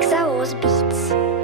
Ixaos Beats.